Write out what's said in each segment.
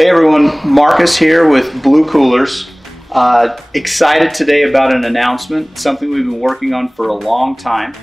Hey everyone, Marcus here with Blue Coolers. Uh, excited today about an announcement, something we've been working on for a long time.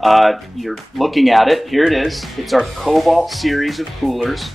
Uh, you're looking at it, here it is. It's our Cobalt series of coolers.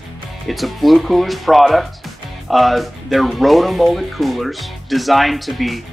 It's a Blue Coolers product. Uh, they're roto-molded coolers designed to be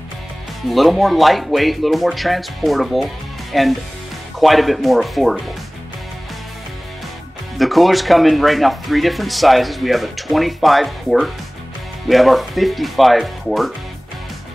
a little more lightweight, a little more transportable, and quite a bit more affordable. The coolers come in right now three different sizes. We have a 25 quart, we have our 55 quart,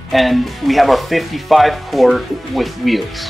and we have our 55 quart with wheels.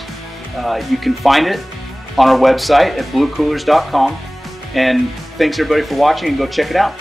Uh, you can find it on our website at bluecoolers.com. And thanks everybody for watching and go check it out.